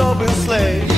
open sleigh.